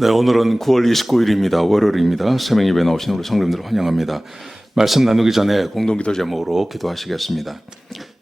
네, 오늘은 9월 29일입니다. 월요일입니다. 새벽 예배 나오신 우리 성도님들 환영합니다. 말씀 나누기 전에 공동기도 제목으로 기도하시겠습니다.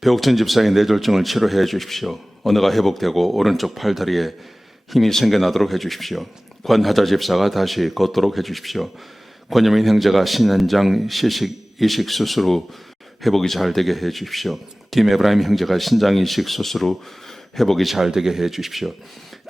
배옥진 집사의 뇌졸중을 치료해 주십시오. 언어가 회복되고 오른쪽 팔다리에 힘이 생겨나도록 해 주십시오. 권하자 집사가 다시 걷도록 해 주십시오. 권여민 형제가 신현장 시식 이식 수술 후 회복이 잘 되게 해 주십시오. 김 에브라임 형제가 신장 이식 수술 후 회복이 잘 되게 해 주십시오.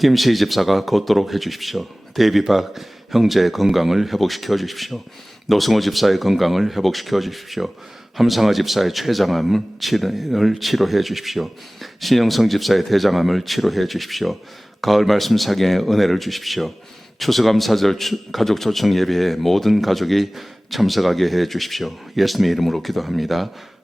김시 집사가 걷도록 해 주십시오. 데이비박 형제의 건강을 회복시켜 주십시오. 노승호 집사의 건강을 회복시켜 주십시오. 함상아 집사의 췌장암을 치료해 주십시오. 신영성 집사의 대장암을 치료해 주십시오. 가을 말씀 사경에 은혜를 주십시오. 추수감사절 추- 가족 초청 예배에 모든 가족이 참석하게 해 주십시오. 예수님의 이름으로 기도합니다.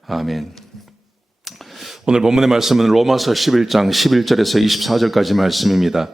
아멘. 오늘 본문의 말씀은 로마서 11장 11절에서 24절까지 말씀입니다.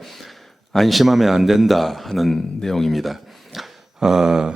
안심하면 안 된다 하는 내용입니다. 아,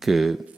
그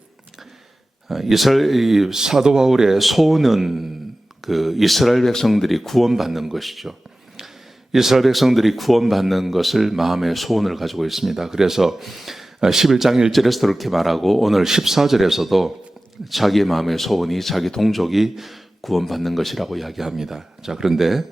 아, 이스라엘 이 사도 바울의 소원은 그 이스라엘 백성들이 구원받는 것이죠. 이스라엘 백성들이 구원받는 것을 마음의 소원을 가지고 있습니다. 그래서 11장 1절에서 그렇게 말하고 오늘 14절에서도 자기 마음의 소원이 자기 동족이 구원받는 것이라고 이야기합니다. 자, 그런데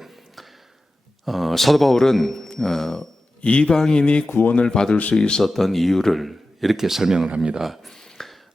어, 사도 바울은 어, 이방인이 구원을 받을 수 있었던 이유를 이렇게 설명을 합니다.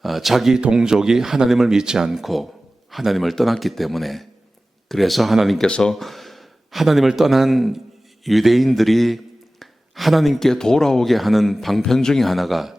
어, 자기 동족이 하나님을 믿지 않고 하나님을 떠났기 때문에 그래서 하나님께서 하나님을 떠난 유대인들이 하나님께 돌아오게 하는 방편 중에 하나가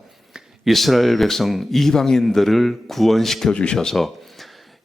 이스라엘 백성 이방인들을 구원시켜 주셔서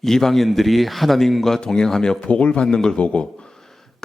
이방인들이 하나님과 동행하며 복을 받는 걸 보고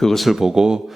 그것을 보고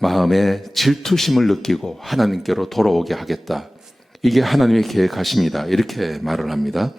마음에 질투심을 느끼고 하나님께로 돌아오게 하겠다. 이게 하나님의 계획하십니다. 이렇게 말을 합니다.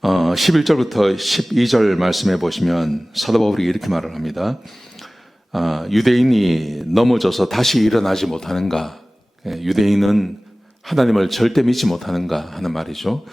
어, 11절부터 12절 말씀해 보시면 사도 바울이 이렇게 말을 합니다. 아, 유대인이 넘어져서 다시 일어나지 못하는가? 예, 유대인은 하나님을 절대 믿지 못하는가 하는 말이죠.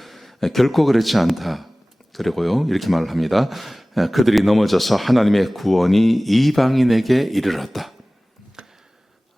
예, 결코 그렇지 않다. 그리고요, 이렇게 말을 합니다. 예, 그들이 넘어져서 하나님의 구원이 이방인에게 이르렀다.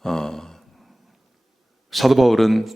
어, 사도 바울은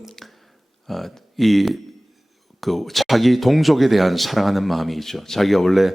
어, 이그 자기 동족에 대한 사랑하는 마음이 있죠. 자기가 원래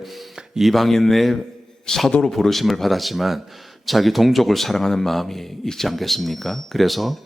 이방인의 사도로 부르심을 받았지만 자기 동족을 사랑하는 마음이 있지 않겠습니까? 그래서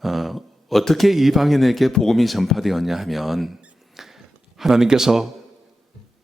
어, 어떻게 이방인에게 복음이 전파되었냐 하면 하나님께서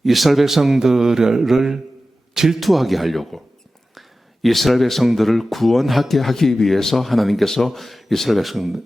이스라엘 백성들을 질투하게 하려고 이스라엘 백성들을 구원하게 하기 위해서 하나님께서 이스라엘 백성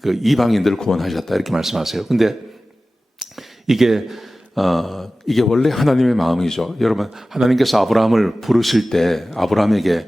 그 이방인들을 구원하셨다 이렇게 말씀하세요. 근데 이게 어, 이게 원래 하나님의 마음이죠. 여러분, 하나님께서 아브라함을 부르실 때 아브라함에게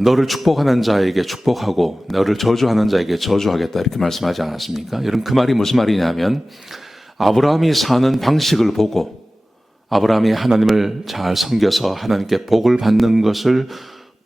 너를 축복하는 자에게 축복하고 너를 저주하는 자에게 저주하겠다 이렇게 말씀하지 않았습니까? 여러분, 그 말이 무슨 말이냐면 아브라함이 사는 방식을 보고 아브라함이 하나님을 잘 섬겨서 하나님께 복을 받는 것을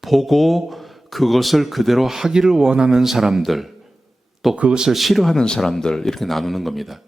보고 그것을 그대로 하기를 원하는 사람들 또 그것을 싫어하는 사람들 이렇게 나누는 겁니다.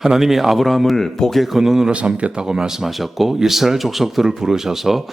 하나님이 아브라함을 복의 근원으로 삼겠다고 말씀하셨고 이스라엘 족속들을 부르셔서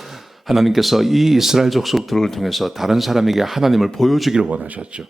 하나님께서 이 이스라엘 족속들을 통해서 다른 사람에게 하나님을 보여주기를 원하셨죠.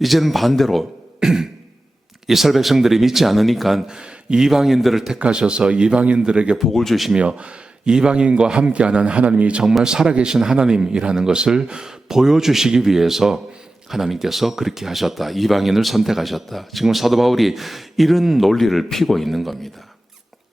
이제는 반대로 이스라엘 백성들이 믿지 않으니까 이방인들을 택하셔서 이방인들에게 복을 주시며 이방인과 함께하는 하나님이 정말 살아계신 하나님이라는 것을 보여주시기 위해서 하나님께서 그렇게 하셨다. 이방인을 선택하셨다. 지금 사도 바울이 이런 논리를 피고 있는 겁니다.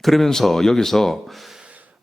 그러면서 여기서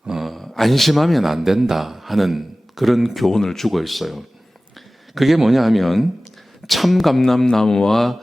어, 안심하면 안 된다 하는 그런 교훈을 주고 있어요. 그게 뭐냐 하면 참감람나무와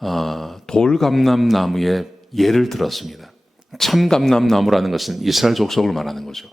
어, 돌감람나무의 예를 들었습니다. 참감람나무라는 것은 이스라엘 족속을 말하는 거죠.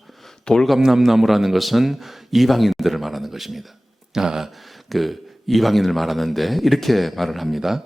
돌감람나무라는 것은 이방인들을 말하는 것입니다. 아, 그 이방인을 말하는데 이렇게 말을 합니다.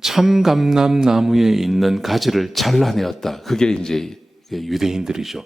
참감람나무에 있는 가지를 잘라내었다. 그게 이제 유대인들이죠.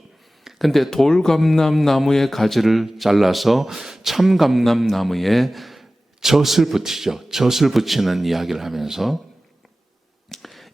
근데 돌감람나무의 가지를 잘라서 참감람나무에 젖을 붙이죠. 젖을 붙이는 이야기를 하면서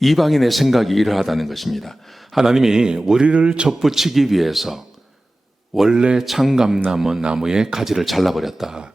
이방인의 생각이 이러하다는 것입니다. 하나님이 우리를 젖붙이기 위해서 원래 참감나무 나무의 가지를 잘라버렸다.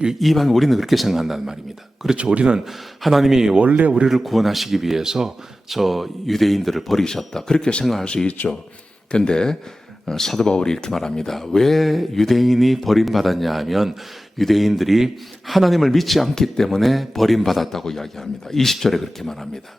이- 이방 우리는 그렇게 생각한다는 말입니다. 그렇죠. 우리는 하나님이 원래 우리를 구원하시기 위해서 저 유대인들을 버리셨다. 그렇게 생각할 수 있죠. 근데 어, 사도 바울이 이렇게 말합니다. 왜 유대인이 버림받았냐 하면 유대인들이 하나님을 믿지 않기 때문에 버림받았다고 이야기합니다. 20절에 그렇게 말합니다.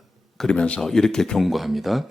그러면서 이렇게 경고합니다.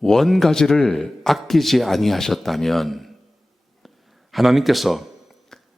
원 가지를 아끼지 아니하셨다면 하나님께서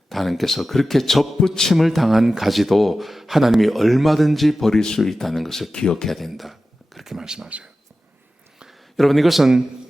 하나님께서 그렇게 접붙임을 당한 가지도 하나님이 얼마든지 버릴 수 있다는 것을 기억해야 된다. 그렇게 말씀하세요. 여러분 이것은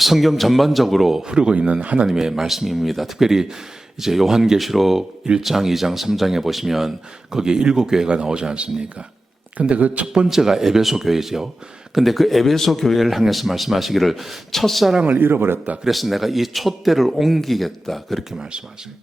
성경 전반적으로 흐르고 있는 하나님의 말씀입니다. 특별히 이제 요한계시록 1장, 2장, 3장에 보시면 거기에 일곱 교회가 나오지 않습니까? 근데 그 첫 번째가 에베소 교회죠. 근데 그 에베소 교회를 향해서 말씀하시기를 첫사랑을 잃어버렸다. 그래서 내가 이 촛대를 옮기겠다. 그렇게 말씀하세요.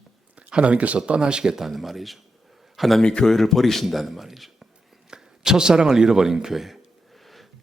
하나님께서 떠나시겠다는 말이죠. 하나님이 교회를 버리신다는 말이죠. 첫사랑을 잃어버린 교회.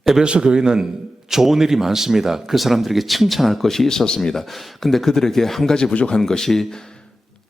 에베소 교회는 좋은 일이 많습니다. 그 사람들에게 칭찬할 것이 있었습니다. 근데 그들에게 한 가지 부족한 것이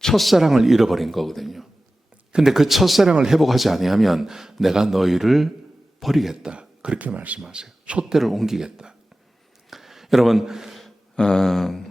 첫사랑을 잃어버린 거거든요. 근데 그 첫사랑을 회복하지 아니하면 내가 너희를 버리겠다. 그렇게 말씀하세요. 촛대를 옮기겠다. 여러분, 어,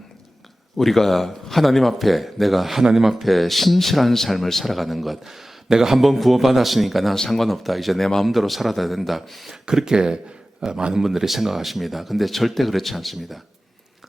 우리가 하나님 앞에, 내가 하나님 앞에 신실한 삶을 살아가는 것, 내가 한번 구원받았으니까 난 상관없다. 이제 내 마음대로 살아야 된다. 그렇게 어, 많은 분들이 생각하십니다. 근데 절대 그렇지 않습니다.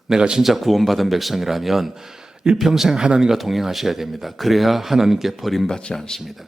내가 진짜 구원받은 백성이라면 일평생 하나님과 동행하셔야 됩니다. 그래야 하나님께 버림받지 않습니다.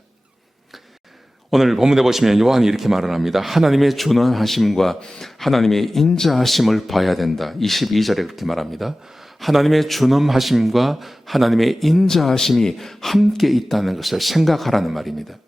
오늘 본문에 보시면 요한이 이렇게 말을 합니다. 하나님의 준원하심과 하나님의 인자하심을 봐야 된다. 22절에 그렇게 말합니다. 하나님의 준엄하심과 하나님의 인자하심이 함께 있다는 것을 생각하라는 말입니다.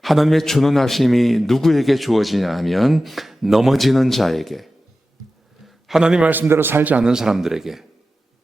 하나님의 준원하심이 누구에게 주어지냐 하면 넘어지는 자에게 하나님 말씀대로 살지 않는 사람들에게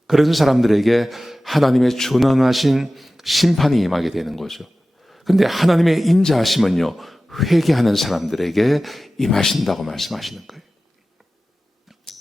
그런 사람들에게 하나님의 준원하신 심판이 임하게 되는 거죠. 근데 하나님의 인자하심은요, 회개하는 사람들에게 임하신다고 말씀하시는 거예요.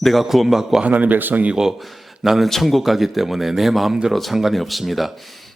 내가 구원받고 하나님 백성이고 나는 천국 가기 때문에 내 마음대로 상관이 없습니다.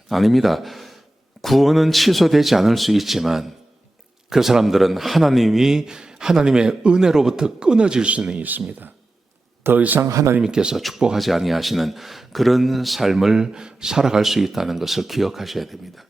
아닙니다. 구원은 취소되지 않을 수 있지만 그 사람들은 하나님이 하나님의 은혜로부터 끊어질 수는 있습니다. 더 이상 하나님께서 축복하지 아니하시는 그런 삶을 살아갈 수 있다는 것을 기억하셔야 됩니다.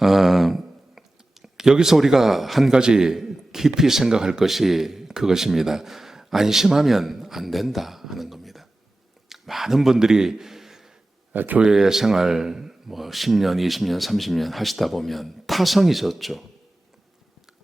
어, 여기서 우리가 한 가지 깊이 생각할 것이 그것입니다. 안심하면 안 된다 하는 겁니다. 많은 분들이 교회 생활 뭐 10년, 20년, 30년 하시다 보면 타성이 졌죠.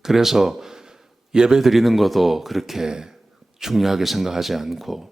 그래서 예배 드리는 것도 그렇게 중요하게 생각하지 않고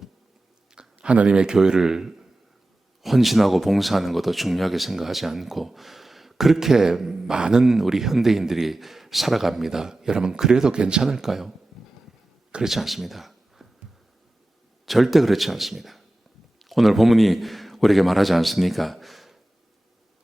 하나님의 교회를 헌신하고 봉사하는 것도 중요하게 생각하지 않고 그렇게 많은 우리 현대인들이 살아갑니다. 여러분, 그래도 괜찮을까요? 그렇지 않습니다. 절대 그렇지 않습니다. 오늘 본문이 우리에게 말하지 않습니까?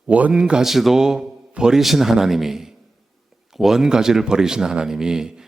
원가지도 버리신 하나님이, 원가지를 버리신 하나님이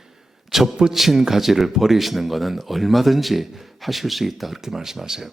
접붙인 가지를 버리시는 것은 얼마든지 하실 수 있다. 그렇게 말씀하세요.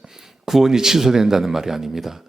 구원이 취소된다는 말이 아닙니다.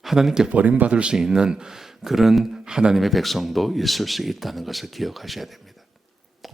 하나님께 버림받을 수 있는 그런 하나님의 백성도 있을 수 있다는 것을 기억하셔야 됩니다.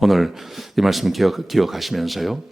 오늘 이 말씀 기억, 기억하시면서요.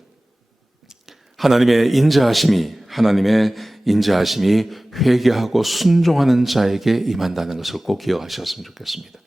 하나님의 인자하심이, 하나님의 인자하심이 회개하고 순종하는 자에게 임한다는 것을 꼭 기억하셨으면 좋겠습니다.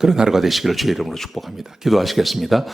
그런 하루가 되시기를 주의 이름으로 축복합니다. 기도하시겠습니다.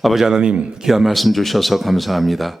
아버지 하나님, 귀한 말씀 주셔서 감사합니다.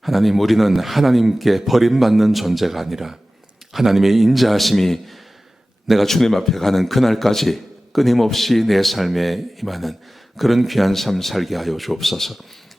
하나님, 우리는 하나님께 버림받는 존재가 아니라 하나님의 인자하심이 내가 주님 앞에 가는 그날까지 끊임없이 내 삶에 임하는 그런 귀한 삶 살게 하여 주옵소서.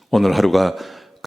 오늘 하루가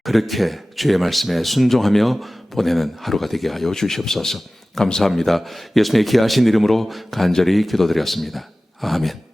그렇게 주의 말씀에 순종하며 보내는 하루가 되게 하여 주시옵소서. 감사합니다. 예수님의 귀하신 이름으로 간절히 기도드렸습니다. 아멘.